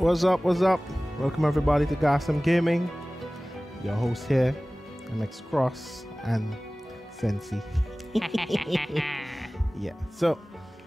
What's up? What's up? Welcome everybody to GarSem Gaming. Your host here, MX Cross and Sensi. yeah. So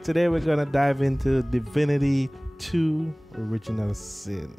today we're gonna dive into Divinity 2 Original Sin.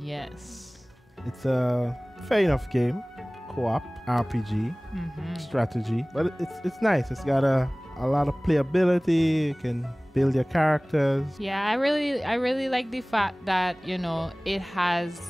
Yes. It's a fair enough game, co-op RPG Mm-hmm. strategy, but it's it's nice. It's got a a lot of playability. You can build your characters. Yeah, I really, I really like the fact that you know it has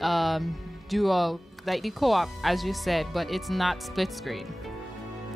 um dual, like the co-op, as you said, but it's not split screen.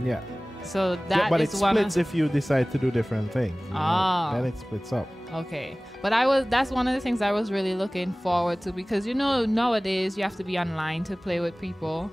Yeah. So yeah, that but is it splits if you decide to do different things. you know, Ah. Then it splits up. Okay, but I was that's one of the things I was really looking forward to because you know nowadays you have to be online to play with people.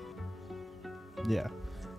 Yeah.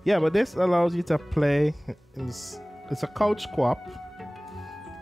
Yeah, but this allows you to play. It's, it's a couch co-op,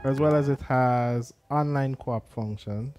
as well as it has online co-op functions.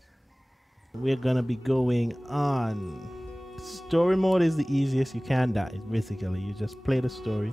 We're gonna be going on. Story mode is the easiest you can die. Basically, you just play the story.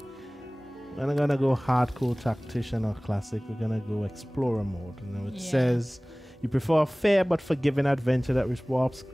We're not gonna go hardcore tactician or classic. We're gonna go explorer mode. You know, it Yeah. says you prefer a fair but forgiving adventure that rewards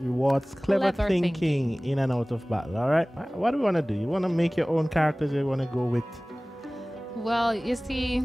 rewards clever, Clever thinking, thinking. in and out of battle. All right, what do you want to do? You want to make your own characters? You want to go with? Well, you see,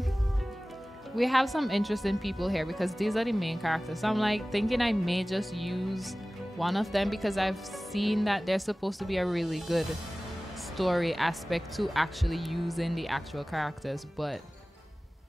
we have some interesting people here because these are the main characters. So I'm like thinking I may just use one of them because I've seen that there's supposed to be a really good story aspect to actually using the actual characters, but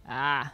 ah.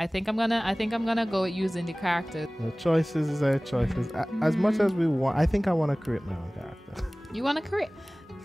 I think I'm gonna. I think I'm gonna go with using the characters. The choices is our choices. As much as we want, I think I want to create my own character. You wanna create?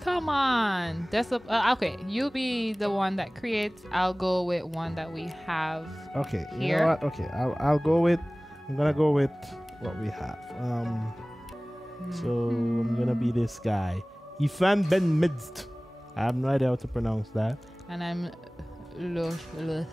Come on. That's a, uh, okay. You'll be the one that creates. I'll go with one that we have. Okay, you Here? know what? Okay, I'll, I'll go with. I'm gonna go with what we have. Um, so I'm gonna be this guy, Ifan ben-Mezd. I have no idea how to pronounce that. and I'm Lu- Lu-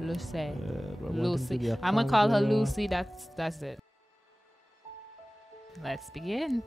Lucy. Want to Lucy. I'm gonna call her? Lucy. That's that's it. Let's begin.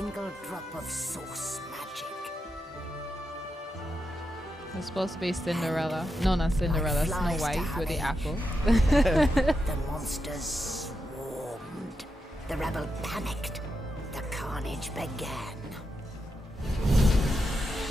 Single drop of source magic. It's supposed to be Cinderella. No, not Cinderella. Snow White with the apple. The monsters swarmed. The rebel panicked. The carnage began.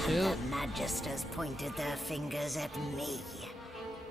Shoot. The magisters pointed their fingers at me,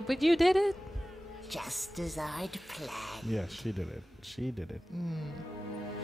But you did it. just as I'd planned. Yeah, she did it. She did it. Hmm.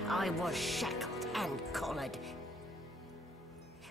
I was shackled and collared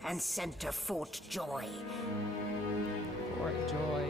and sent to Fort Joy. Fort Joy.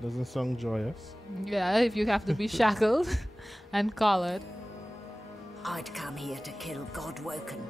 Doesn't sound joyous. Yeah, if you have to be shackled and collared. I'd come here to kill Godwoken.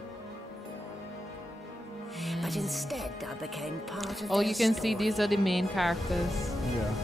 But instead, I became part of Oh, you can see these are the main characters Yeah.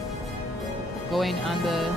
going on the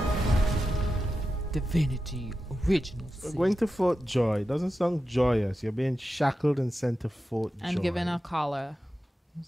Divinity Original We're Sin. going to Fort Joy. Doesn't sound joyous. You're being shackled and sent to Fort Joy. and given a collar.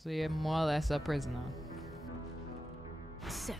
So you're more or less a prisoner. So,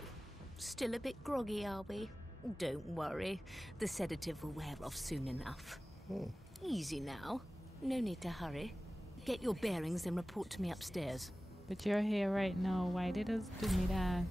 still a bit groggy, are we? Don't worry, the sedative will wear off soon enough. Oh. Easy now. No need to hurry. Get your bearings and report to me upstairs. But you're here right now. Why did us do me that?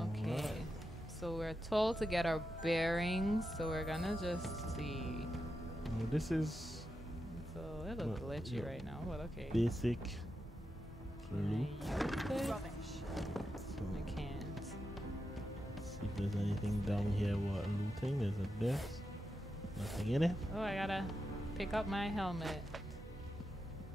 Okay. So we're told to get our bearings. So we're gonna just see. Oh, This is It's a little Well, glitchy yeah. right now, but okay. basic. Can. I use? So I can't. see if there's anything down here what looting. There's a desk. Nothing in it. Oh, I gotta pick up my helmet.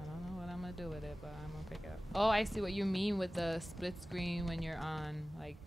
I don't know what I'm gonna do with it, but I'm gonna pick it up. Oh, I see what you mean with the split screen when you're on like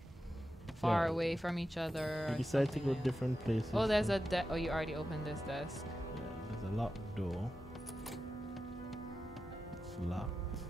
far Yeah. away from each other. You or decide to go like different places. Oh, there's a de- oh, you already opened this desk. yeah, there's a locked door. It's locked.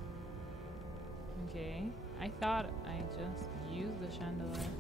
Okay. I thought I just used the chandelier.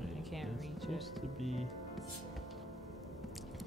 Wait, can't there's reach it. supposed to be.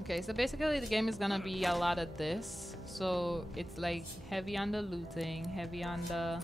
Okay, so basically the game is gonna be a lot of this. So it's like heavy on the looting, heavy on the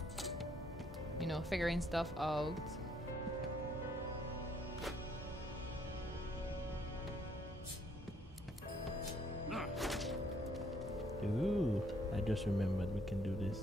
you know, figuring stuff out. Ooh, I just remembered we can do this.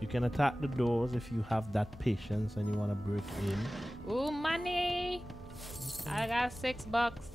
You can attack the doors if you have that patience and you want to break in. Ooh, money! I got six bucks.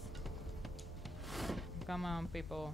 Come on, people.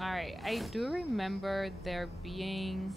Alright, I do remember there being.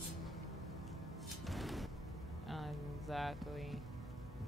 Exactly.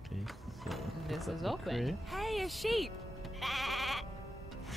Okay, so This is open. Hey, a sheep!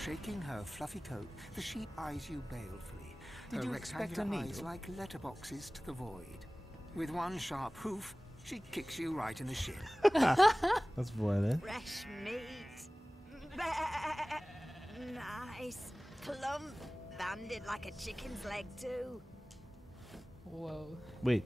Shaking her fluffy coat, the sheep eyes you balefully. Did her you expect rectangular a eyes like letterboxes to the void. With one sharp hoof, she kicks you right in the shin. That's violent. Fresh meat. nice. Plump. Banded like a chicken's leg, too. Whoa. Wait,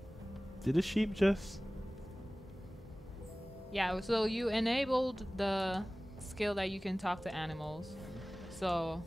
did the sheep just? Yeah, so you enabled the skill that you can talk to animals. So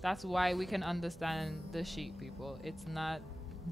that's why we can understand the sheep people. It's not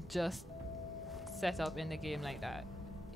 just set up in the game like that.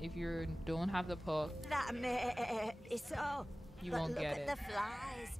If you don't have the perk, That mate is so. You but won't look get at it. the flies.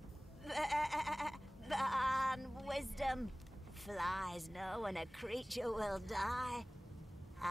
Ban wisdom. Flies know when a creature will die.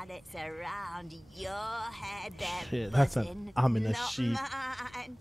And it's around your head they're Shit, that's an buzzing, ominous not sheep. mine.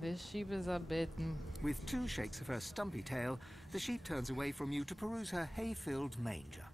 This sheep is a bit. mm, With two shakes of her stumpy tail, the sheep turns away from you to peruse her hay-filled manger.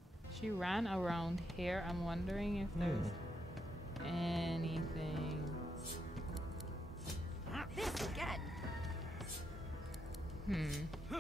She ran around here. I'm wondering if there's anything. This again. Hmm.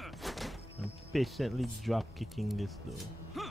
I'm patiently drop kicking this door.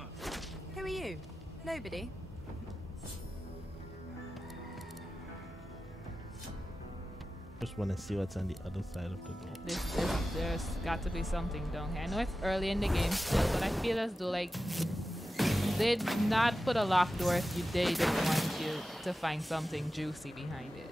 Who are you? Nobody? Just want to see what's on the other side of the door. This, this, there's got to be something down here. I know it's early in the game still, but I feel as though like they'd not put a locked door if you they didn't want you to find something juicy behind it.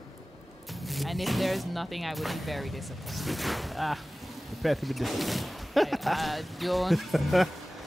And if there's nothing, I would be very disappointed. Ah, prepare to be disappointed. uh, don't,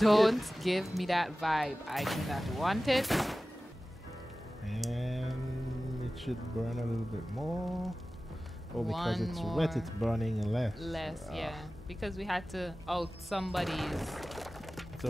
don't give me that vibe. I do not want it. And it should burn a little bit more. Oh, because it's wet, it's burning less. Less, Ah, yeah, because we had to out somebody's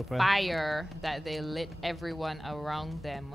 fire that they lit everyone around them.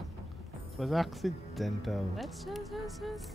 It was accidental. Let's just, just, just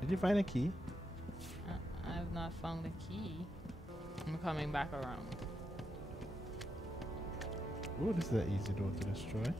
Did you find a key? Uh, I have not found the key. I'm coming back around. Oh, this is an easy door to destroy.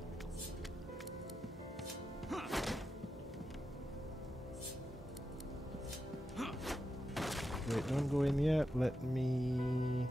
Don't go in yet. Let me.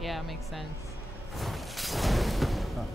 Yeah, makes sense. Oh.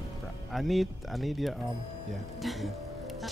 I need. I need your um. Yeah. yeah.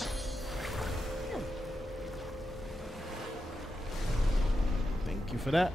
Thank you for that.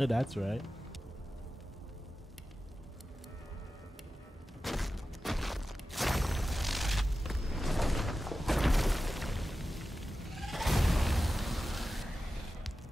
That's right.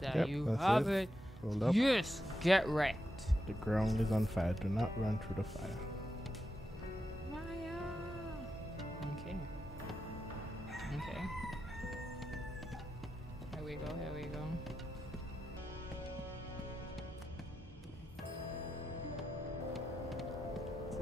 There Yep, you have it. it. Yes, get wrecked. The ground is on fire. Do not run through the fire.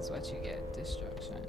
Is what you get. Destruction.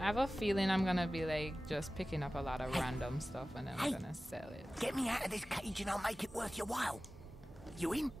I have a feeling I'm gonna be like just picking up a lot of random stuff and then I'm Hey. gonna sell it. Get me out of this cage and I'll make it worth your while. You in?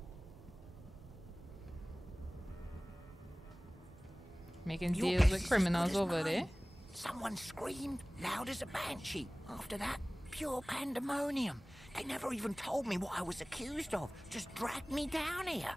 Making Your deals with criminals good as over there. Someone screamed loud as a banshee. After that, pure pandemonium. They never even told me what I was accused of. Just dragged me down here.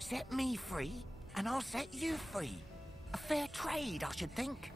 Set me free, and I'll set you free. A fair trade, I should think.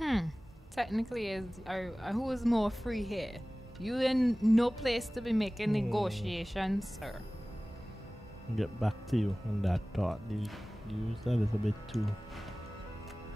Hmm. Technically, is are, are who is more free here? You in no place to be making Hmm. negotiations, sir. Get back to you on that thought. You used a little bit too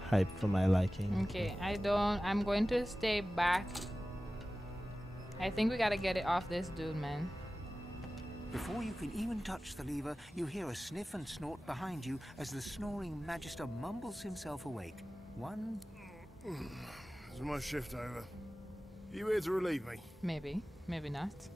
hype for my liking. Okay, I don't. I'm going to stay back. I think we gotta get it off this dude, man. Before you can even touch the lever, you hear a sniff and snort behind you as the snoring Magister mumbles himself awake. One, hmm. Is my shift over? Are You here to relieve me? Maybe, maybe not.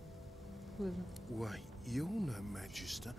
Who's Wait, you're no Magister.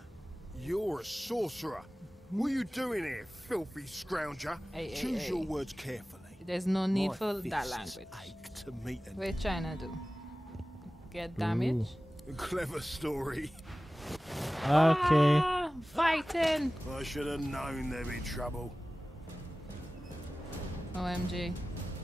You're a sorcerer. What are you doing here, filthy scrounger? Hey, hey, Choose hey. your words carefully. There's no need My for that fists language. ache to meet an We're trying to do. Get damage. clever story. Okay. Ah, fighting. I should have known there'd be trouble. OMG.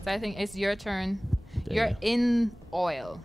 So I think it's your turn. There You're in oil.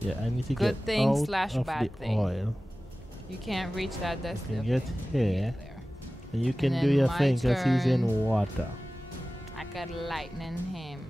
Yeah, I need to Good get thing out slash of bad the thing. oil. You can't reach that destiny. can get here. there. And you can do your thing because he's in water. I could lightning him.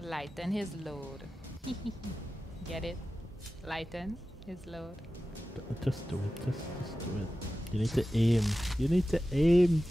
Lighten his load. Get it? Lighten his load. Just do it. Just, just do it. You need to aim. You need to aim.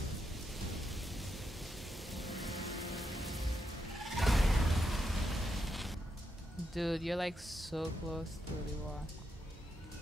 Dude, you're like so close to the wall.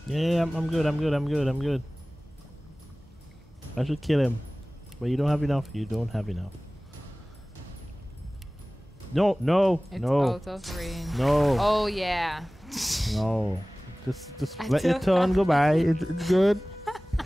Yeah, I'm, I'm good. I'm good. I'm good. I'm good. I should kill him. But you don't have enough. You don't have enough. No, no, It's no, out of range. no, Oh yeah. no. Just, just I let your don't turn go by. It's, it's good.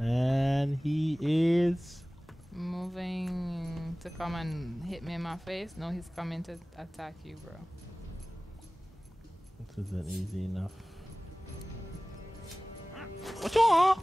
and he is. Moving to come and hit me in my face. No, he's coming to attack you, bro. This isn't easy enough.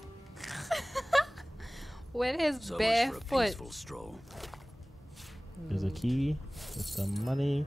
With his So bare a foot. stroll. There's a key. There's some money.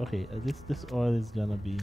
Okay, uh, this this oil is gonna be.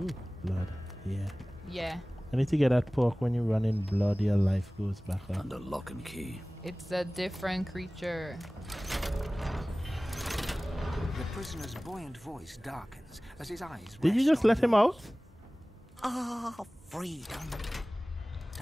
Ooh, blood. Yeah. Yeah, I need to get that pork when you run in blood, your life goes back up. Under lock and key. it's a different creature. the prisoner's buoyant voice darkens as his eyes. Did you just let him out? Ah, freedom.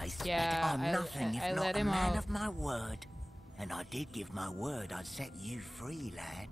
They said Yeah, I'm I- nothing I- if I not let a man out. of my word. And I did give my word I'd set you free, lad.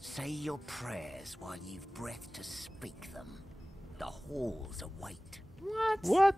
Say your prayers while you've breath to speak them. The halls await. What? What?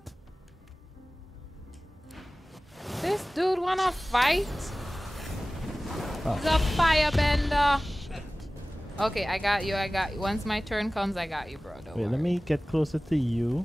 This dude wanna fight? Oh. He's a firebender. Okay, I got you. I got you. Once my turn comes, I got you, bro. Don't Wait, worry. let me get closer to you.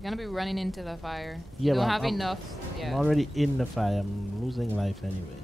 You're gonna be running into the fire. Yeah, you don't have I'm- enough. I'm already in the fire. I'm losing life anyway.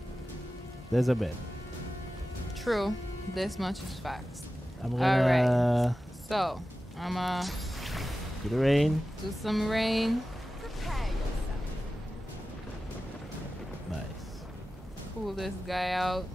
There's a bed. True. This much is facts. I'm Alright. gonna So, I'ma uh, do the rain. do some rain. Nice. Cool this guy out.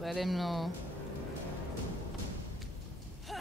Let him know.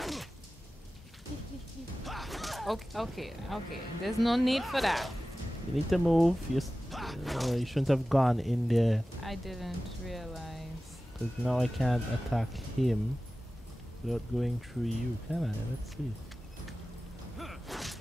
Okay, okay, okay. There's no need for that. You need to move. You, uh, you shouldn't have gone in there. I didn't realize. Because now I can't attack him without going through you, can I? Let's see.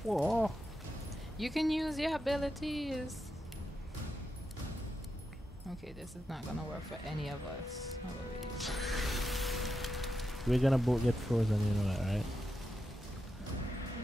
Whoa. You can use your abilities. Okay, this is not gonna work for any of us. We're gonna both get frozen, you know that, right?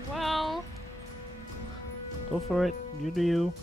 Well, Go for it. You do you.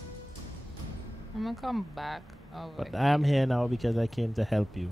I'm gonna come back oh, over But here. I am here now because I came to help you.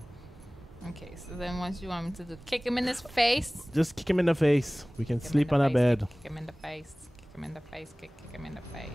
Okay, so then what you want me to do? Kick him in his face? Just kick him in the face. We can Kick sleep on a face, bed. Kick, kick him in the face. Kick him in the face. Kick, kick him in the face.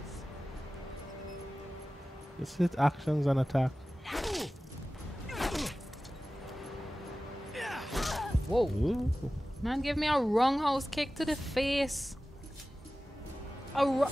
Just hit actions and attack. Whoa. Ooh. Man, give me a wrong house kick to the face. A ru-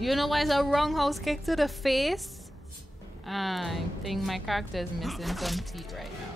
You know why it's a wrong house kick to the face? I think my character is missing some teeth right now.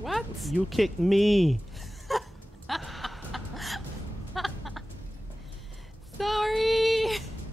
What? You kicked me.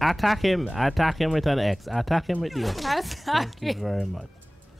Attack him. Attack him with an X. Attack him with the X. Thank you very much.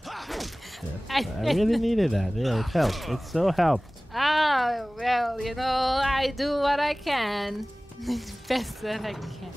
Yes, I really needed that. Yeah, it helped. It so helped. Ah, well, you know, I do what I can. Best that I can.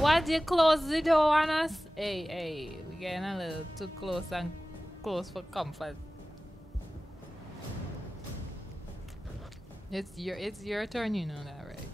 What, you close the door on us? Hey, hey, we're getting a little too close and close for comfort. It's your it's your turn, you know that, right?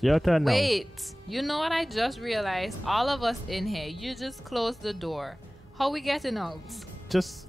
Your turn now. Wait, you know what I just realized? All of us in here, you just closed the door. How we getting out? Just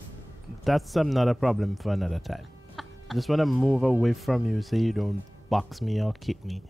that's another problem for another time. Just want to move away from you so you don't box me or kick me.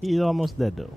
He's almost dead though.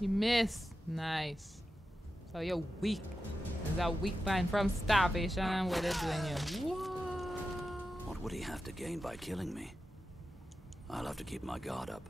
You missed. Nice. So you're weak. Is that weak mind from starvation and what they're doing you? What would he have to gain by killing me? I'll have to keep my guard up.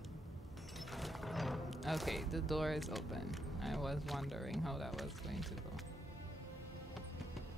Okay, the door is open. I was wondering how that was going to go.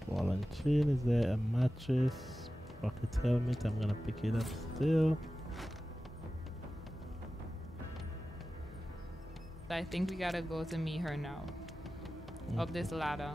Ball and chain. Is there a mattress? Bucket helmet. I'm gonna pick it up still. I think we gotta go to meet her now. Up this mm-hmm. ladder.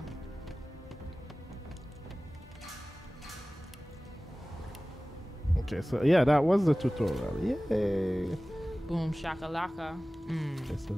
Okay, so yeah, that was the tutorial. Yay! Boom shakalaka. Mm. Okay, so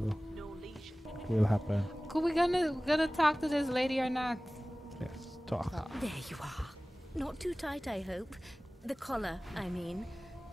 will happen? Could we gonna gonna talk to this lady or not? Yes, talk. Talk. There you are. Not too tight, I hope. The collar, I mean.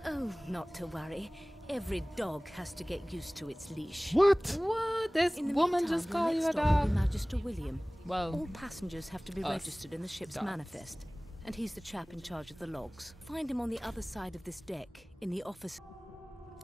Oh, not to worry. Every dog has to get used to its leash. What? What? This In woman meantime, just called you a dog? be Magister William. Well, All passengers have to be us registered in the ship's dogs. manifest. And he's the chap in charge of the logs. Find him on the other side of this deck, in the office.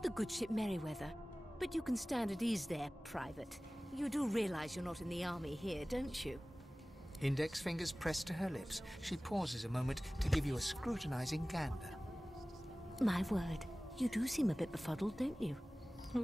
The good ship Merryweather. But you can stand at ease there, Private. You do realize you're not in the army here, don't you? Index fingers pressed to her lips, she pauses a moment to give you a scrutinizing gander. My word, you do seem a bit befuddled, don't you?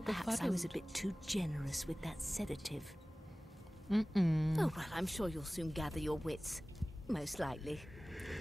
Perhaps I was a bit too generous with that sedative. Mm-mm. Oh, well, I'm sure you'll soon gather your wits. Most likely.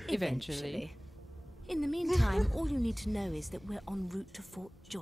Eventually. In the meantime, all you need to know is that we're en route to Fort Joy.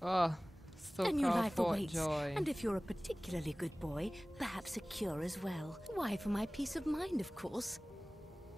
Oh, so a new life Fort awaits. Joy. And if you're a particularly good boy, perhaps a cure as well. Why, for my peace of mind, of course.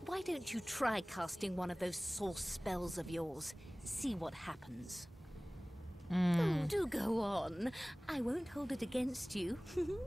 Why don't you try casting one of those source spells of yours? See what happens. Hmm. Oh, do go on. I won't hold it against you.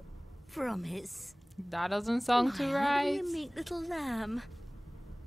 Promise. That doesn't sound Why, too right. a meek little lamb.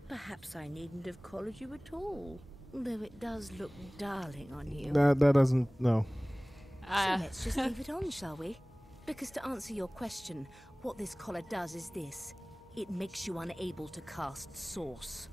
Perhaps I needn't have collared you at all. Though it does look darling on you. That that doesn't no. Ah, So let's just leave it on, shall we? Because to answer your question, what this collar does is this. It makes you unable to cast source.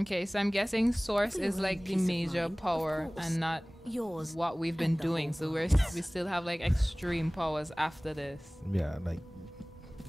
okay, so I'm guessing source is like the major mind, of power and not Yours. what we've been doing. So we're we still have like extreme powers after this. Yeah, like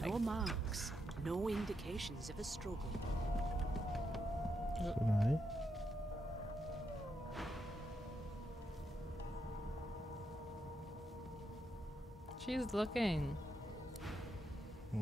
No marks, no indications of a struggle. Should She's looking.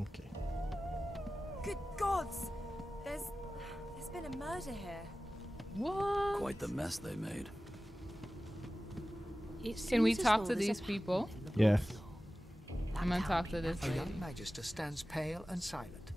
Okay. Good gods! There's there's been a murder here. What? Quite the mess they made. It Can we talk to these people? pattern Yes. blood. I'm gonna talk to be this A lady. young magister stands pale and silent.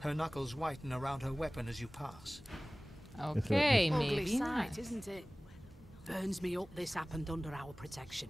Her knuckles whiten around her weapon as you pass. Okay, Ugly maybe sight, not. isn't it? Burns me up this happened under our protection.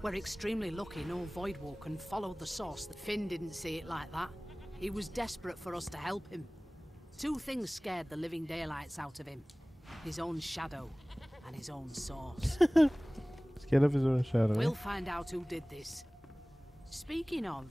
We're extremely lucky no Voidwalk Voidwalker followed the source. That Finn didn't see it like that. He was desperate for us to help him. Two things scared the living daylights out of him. His own shadow and his own source. Scared of his own shadow. eh? we'll find out who did this. Speaking of,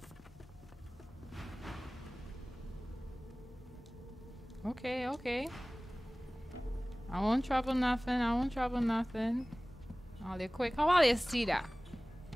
Okay, okay. I won't trouble nothing. I won't trouble nothing. Oh, all you quick. How all you see that?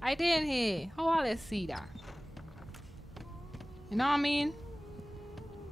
I didn't hear. How all you see that? You know what I mean?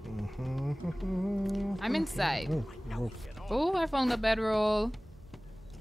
Mm-hmm. I'm inside. Oh, Oh, I found a bedroll.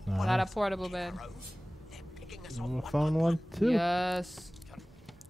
Not a lot nice. of portable bed. Oh, I found one too. Yes.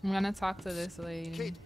I'm gonna talk to this lady. Kid,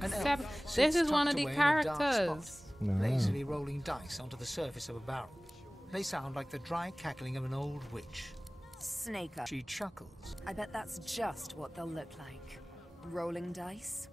an elf, Sep- sits this is one of the away in a dark spot, characters. Lazily rolling dice onto the surface of a barrel. They sound like the dry cackling of an old witch. Snaker. She chuckles. I bet that's just what they'll look like. Rolling dice.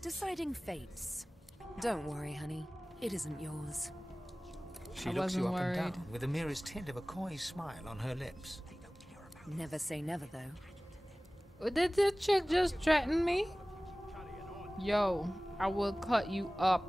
Deciding fates. Don't worry, honey. It isn't yours. She I looks you wasn't up and down with the merest hint of a coy smile on her lips. Never say never, though. Did the chick just threaten me? Yo, I will cut you up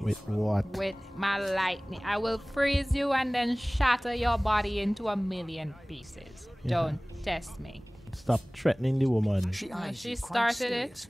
With what? with my lightning. I will freeze you and then shatter your body into a million pieces. Yeah. Don't test me. Stop threatening the woman. She No, she started it.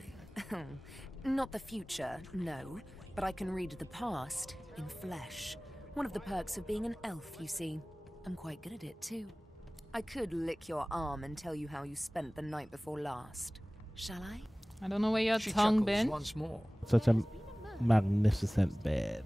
Not the future, no. But I can read the past in flesh. One of the perks of being an elf, you see. I'm quite good at it, too. I could lick your arm and tell you how you spent the night before last. Shall I? I don't know where your She tongue chuckles been. once more. Such a magnificent bed.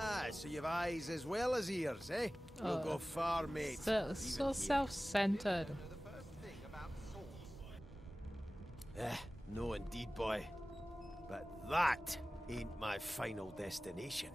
Ah, so you've eyes as well as ears, eh? You'll Oh. go far, mate. So, so self-centered. Eh, no indeed, boy. But that ain't my final destination.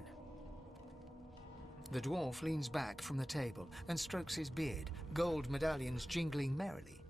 The dwarf leans back from the table and strokes his beard, gold medallions jingling merrily.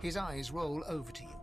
His eyes roll over to you.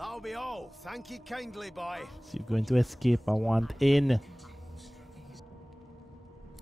That'll be all. Thank you kindly, boy. So you're going to escape. I want in.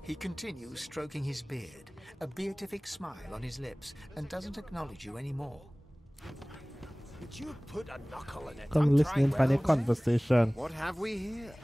He continues stroking his beard, a beatific smile on his lips, and doesn't acknowledge you anymore. Would you put a knuckle in it? Come I'm listening trying for the well, conversation. What have we here?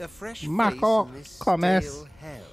A fresh Marco, face in this come stale hell.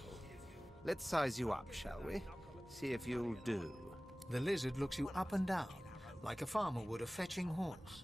Let's size you up, shall we? See if you'll do. The lizard looks you up and down, like a farmer would a fetching horse.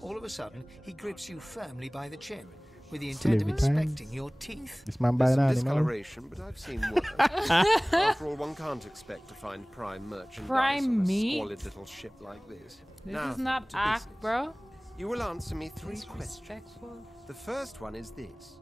All of a sudden, he grips you firmly by the chin, with the intent of Slavery time. inspecting your teeth. This man There's an some discoloration, but I've seen worse. After all, one can't expect to find prime merchandise Prime on a meat? squalid little ship like this. This Now, is not to act, bro. You will answer me three questions. Disrespectful. The first one is this.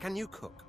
Can you cook?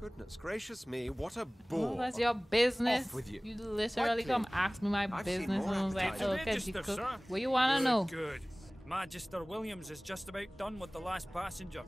Goodness gracious me, what a bore. Well, that's your business. Off with you. literally Quite come clear. ask me my I've business, more and I was like, advertising. "Oh, can you cook? sir. What you wanna Good, know?" Good. Magister Williams is just about done with the last passenger.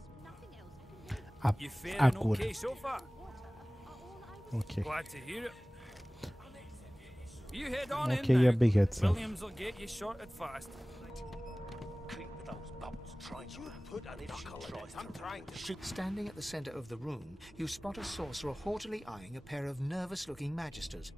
I, You faring I okay so far? Okay. Glad to hear it. You head on Okay, in you're big head, son. Williams will get you sorted fast. Put a knuckle in it. I'm trying to shoot. Standing at the center of the room, you spot a sorcerer haughtily eyeing a pair of nervous-looking magisters.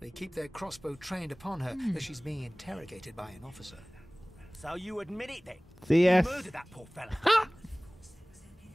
They keep their crossbow trained upon her hmm. as she's being interrogated by an officer. So you admit it then? See, yes. You murdered that poor fella.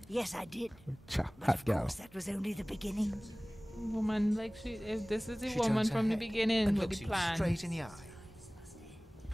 Yes, I did. Cha, But of course, that was only the beginning. Woman, like she, if this is the She woman from the beginning with looks the plan. straight in the eye.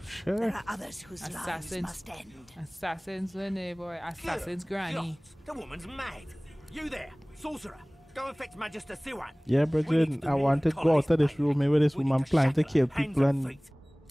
Sure. There are others whose lives Assassins. must end. Assassins, Renee boy. Assassins, Good granny. God, The woman's mad. You there, sorcerer. Go and fetch Magister Siwan. Yeah, We Bridget, need I really want to go collar out of this room with this woman to planning to kill people and and.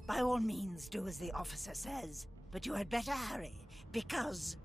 By all means, do as the officer says. But you had better hurry, because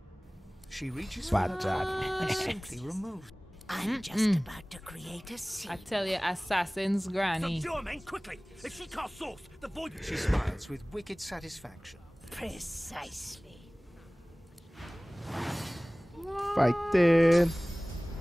She reaches Bad for her job. Uh, and simply removes. I'm just about to create a scene. I tell you, assassins, granny. Subdue her men quickly. If she casts source, the void. She smiles with wicked satisfaction. Precisely. fighting.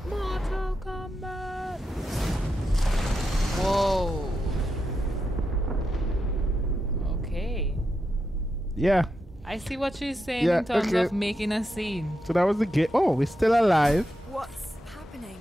Mortal Kombat. Whoa. Okay. Yeah. I see what she's saying Yeah, in terms okay. of making a scene. So that was the game. Oh, we're still alive. What's happening?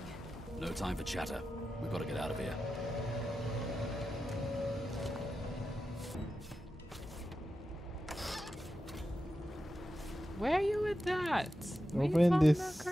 No time for chatter. We've got to get out of here. Where are you with that? Where you Over in this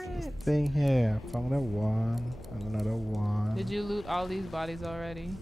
thing here. Found a one and another one. Did you loot all these bodies already?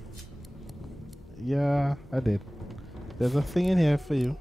Yeah, I did. There's a thing in here for you.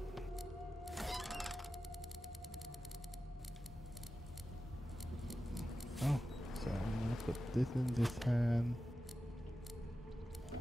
This in this hand.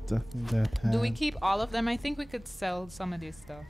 That in that hand. Do we keep all of them? I think we could sell some of this stuff.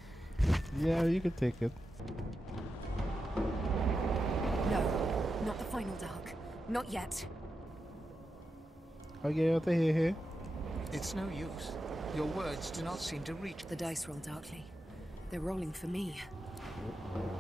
Yeah, you could take it. No, not the final dark. Not yet. I'll get out of here. here. It's no use. Your words do not seem to reach. The dice roll darkly. They're rolling for me.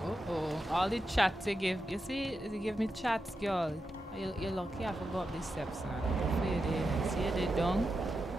Oh oh, all the chats you give. You see, they give me chats, girl. Oh, you, you're lucky I forgot these steps now. Hopefully you did. See you did done.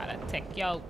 I'll take you out.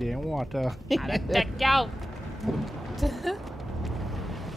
In water. I'll take you out.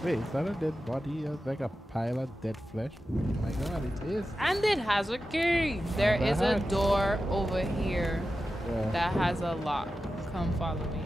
Wait, is that a dead body? Like a pile of dead flesh. Oh my god, it is. And it has a key. There is a door over here Yeah. that has a lock. Come follow me.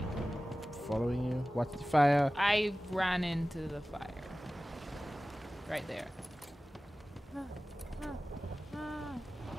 Following you. Watch the fire. I ran into the fire. Right there.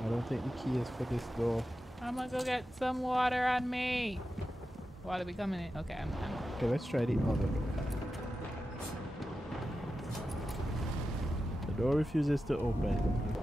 I don't think the key is for this door. I'm gonna go get some water on me. Water be coming in. Okay, I'm, I'm Okay, let's try the other door. The door refuses to open.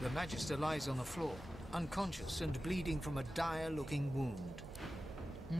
The Magister lies on the floor, unconscious and bleeding from a dire-looking wound.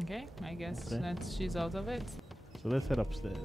Okay, I guess Okay. that's she's out of it. So let's head upstairs.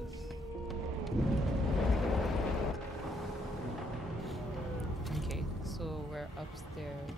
Upstairs.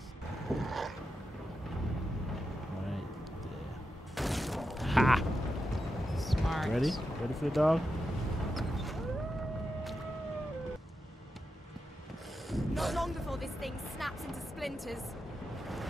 Right there. Ha! Smart. Ready? Ready for the dog? Not long before this thing snaps into splinters.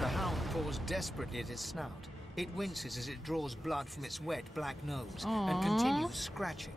The hound paws desperately at its snout. It winces as it draws blood from its wet black nose and continues scratching.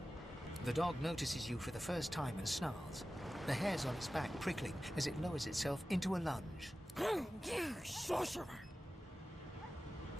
The dog notices you for the first time and snarls. The hairs on its back prickling as it lowers itself into a lunge. You sorcerer!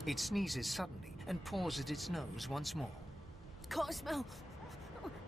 It sneezes suddenly and paws at its nose once more. Can't smell.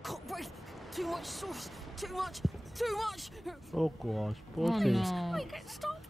Can't breathe. Too much source. Too much. Too much. Oh gosh, poor Oh thing. no. I can't stop.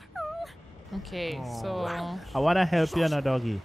Okay, oh. so I wanna help you, no doggy.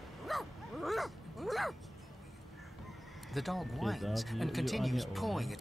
The dog Okay, whines dog, you- and continues your own. pawing at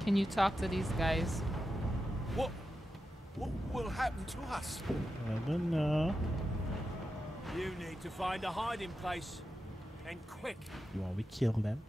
can you talk to these guys? What? What will happen to us? I don't know. You need to find a hiding place. And quick. You want we kill them?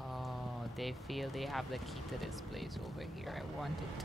Oh, they feel they have the key to this place over here. I want it.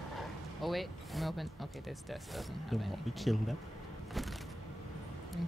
Oh wait, I'm open. Okay, this desk doesn't have. You have want we any. kill them?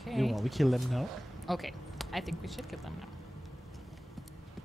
Okay. You want we kill them now? Okay, I think we should kill them now.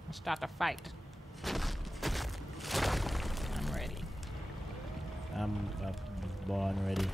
Let's start a fight. I'm, I'm born ready.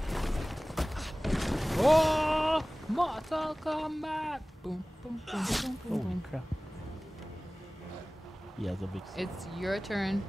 Oh! Mortal Kombat! Boom, boom, boom, boom, boom, boom. crap. He has a big sword. It's your turn.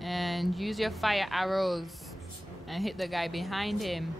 And use your fire arrows and hit the guy behind him.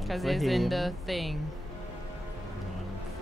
Because he's in the thing.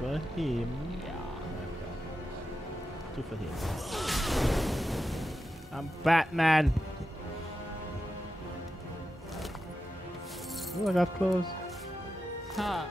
One for him. Yeah. Oh Two for him. I'm Batman. Oh, I got close. Huh.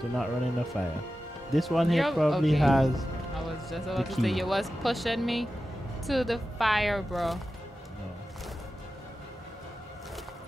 Do not run in the fire. This one here You're- probably okay. has. I was just about to say key. you was pushing me to the fire, bro.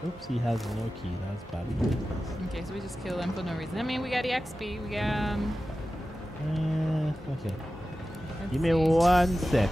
No. Oops, he has no key. That's bad business. Okay, so we just kill him for no reason. I mean, we got the XP. We got. Um, Uh, okay. let's Give me see. one sec.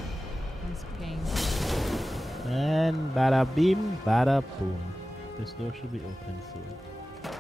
It's pink. And bada bim, bada boom. This door should be open soon.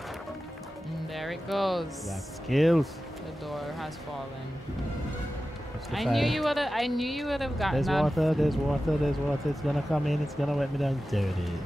And there it goes. That skills. The door has fallen. I fire? knew you would have. I knew you would have gotten There's that. water, there's water, there's water. It's gonna come in, it's gonna wet me down. There it is.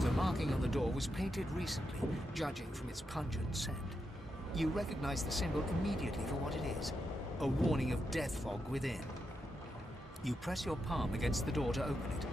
The marking on the door was painted recently, judging from its pungent scent. You recognize the symbol immediately for what it is a warning of death fog within. You press your palm against the door to open it.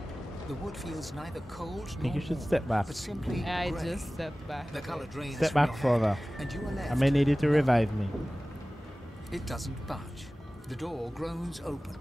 The wood feels neither cold I nor think you should step back. but simply I grey. just step back. The color drains Step back further. and you are left. I may need you to revive me. It doesn't budge. The door groans open,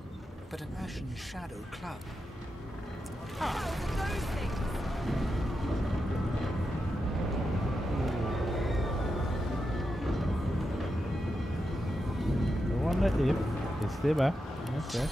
but an ashen shadow clung. Ah, I wonder if they stay back. Okay.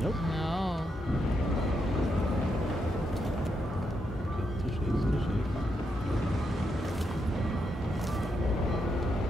Nope. No. Two shades, two shades.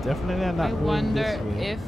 Definitely I'm not I going wonder if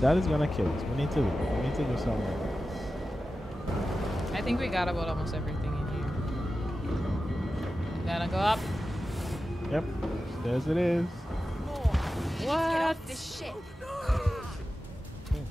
that is gonna kill us. We need to we need to do something. I think we got about almost everything in here. Gotta go up. Yep. There's it is. What? This shit. Oh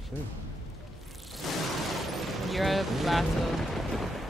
shit. You're a battle.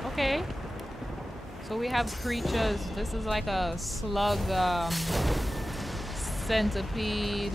Okay. So we have creatures. This is like a slug um, centipede.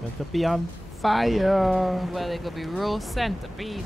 Centipede on fire. Well, it could be roast centipede.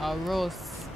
Or roast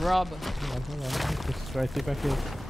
rub. Hold on, hold on. Just try to see if I can.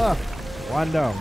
Ah, one down.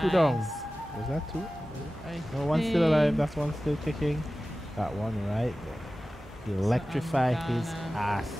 Two down. Was that two? I No, one still alive. That's one still kicking. That one right there. Electrify his ass.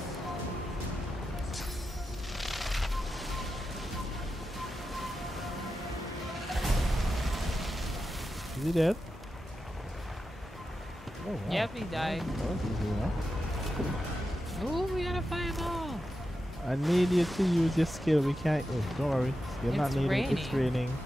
Is he dead? Oh, wow. Yep, he died. Oh, was easy enough. Ooh, we got a fireball. I need you to use your skill. We can't. Oh, don't worry. Not It's needed. It's raining. raining.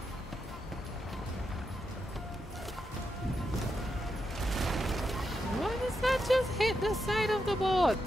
What does that just hit the side of the boat?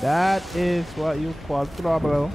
That is what you call trouble.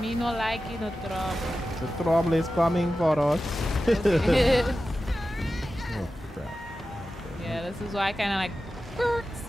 Me no like it, no trouble. The trouble is coming for us. Okay. Oh, crap. yeah, this is why I kind of like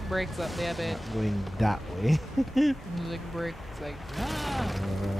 breaks up there bit. Going that way. Music breaks like ah. Um,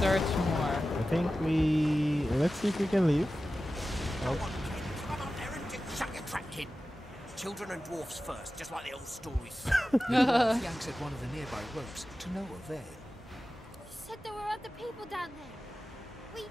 search more? I think we. Let's see if we can leave. Come on, Aaron, shut your trap, kid. Children and dwarfs first, just like the old stories. The dwarf yanks at one of the nearby ropes to no avail. You said there were other people down there. We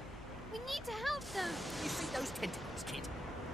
we need to help them. you see those tentacles, kid?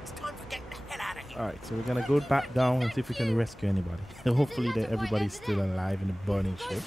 It's time for getting the hell out of here. All right, so we're gonna go back down and see if we can rescue anybody. Hopefully, that everybody's still alive in the burning ship.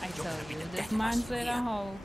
I tell you, this man said a whole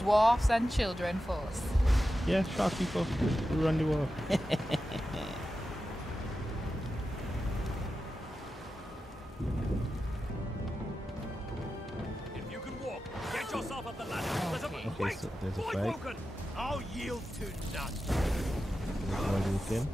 dwarfs and children first. Yeah, shot people. We run the world. If you can walk, get yourself up the ladder. There's a Okay, wait, so there's a void fight. I'll yield to none. There's one weekend.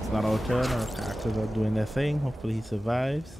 It's not our turn. Our characters are doing their thing. Hopefully, he survives.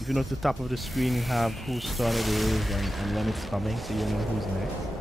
If you know at the top of the screen, you have whose turn it is and, and when it's coming, so you know who's next.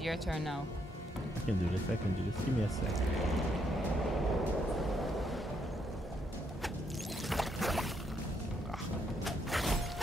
Okay. It's your turn now. I can do this. I can do this. Give me a sec.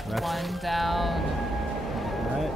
That's One down. right.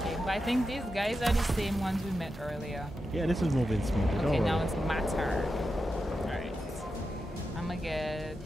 Okay, but I think these guys are the same ones we met earlier. Yeah, this is moving smooth. Don't Okay, now worry. it's my turn. Alright. I'm gonna get.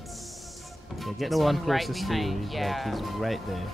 Yeah, get this the one, right closest behind. to you. He's, yeah. like, he's right there.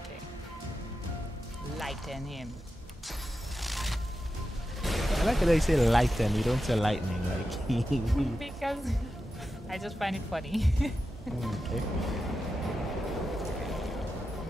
Okay. Lighten him. I like how they say lighten. You don't say lightning. Like. because I just find it funny. okay.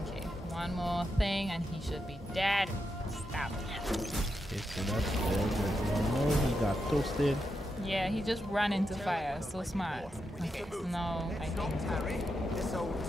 okay, one more thing and he should be dead. Stop. Okay, so that's there. There's one more. He got toasted. Yeah, he just ran into fire. So smart. Okay, so now I think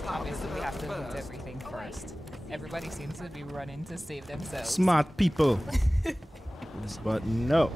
obviously we have to loot everything first. Everybody seems to be running to save themselves. Smart people. but no.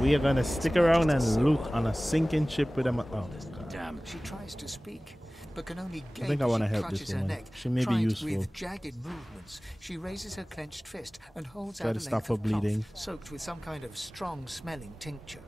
We are gonna stick around and loot on a sinking ship with a. Oh. Damn. She tries to speak, but can only I think I wanna help this her woman. neck. She may be to- useful. With jagged movements, she raises her clenched fist and holds Try out to a stop her bleeding. soaked with some kind of strong-smelling tincture.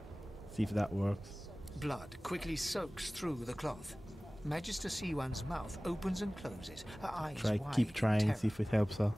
See if that works. Blood quickly soaks through the cloth. Magister Siwan's mouth opens and closes, her eyes Try, wide keep trying. See if it helps her.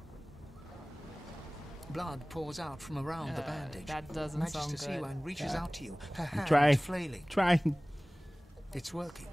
Blood pours out from around the Uh, bandage. that doesn't Magister sound good. Siwan reaches Yeah. out to you, her hand trying. flailing. Trying. It's working.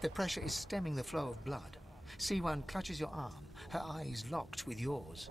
The pressure is stemming the flow of blood. Siwan clutches your arm, her eyes locked with yours.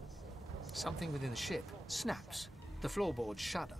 Something within the ship snaps. The floorboards shudder.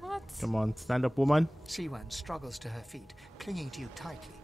What? Come on, stand up, woman. Siwan struggles to her feet, clinging to you tightly.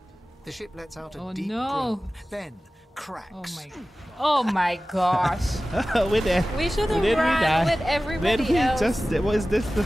The ship lets out a Oh, deep no. groan, then cracks. Oh my. Oh my gosh. We're there. We should have Did we ran die? with everybody Did we else. just? Was this the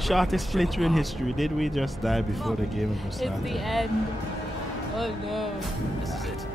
shortest playthrough in history? Did we just die before the game was started? It's started? the end. Oh no. This is it.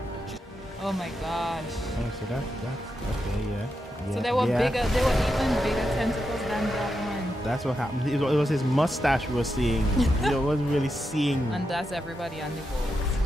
Oh my gosh. Oh, so that that's okay, yeah. So Yeah, there were yeah. bigger, there were even bigger tentacles than that one. That's what happened. It was, it was his mustache we were seeing. you wasn't really seeing. And that's everybody on the boat.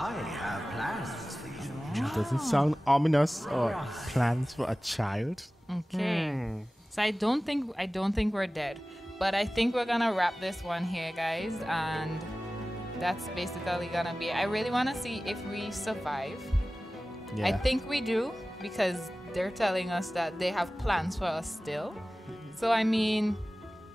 I have plans for you. It doesn't sound ominous or plans for a child. Okay. Hmm. So I don't think I don't think we're dead, but I think we're gonna wrap this one here, guys, and that's basically gonna be. I really want to see if we survive. I think we do because they're telling us that they have plans for us still. So I mean,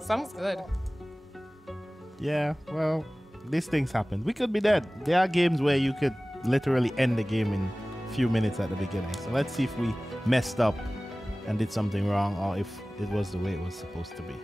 sounds good. Yeah, well, these things happen. We could be dead. There are games where you could literally end the game in a few minutes at the beginning. So let's see if we messed up and did something wrong or if it was the way it was supposed to be.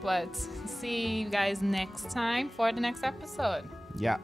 But see you guys next time for the next episode. Yeah.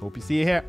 Hope you see you here.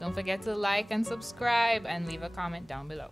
Don't forget to like and subscribe and leave a comment down below.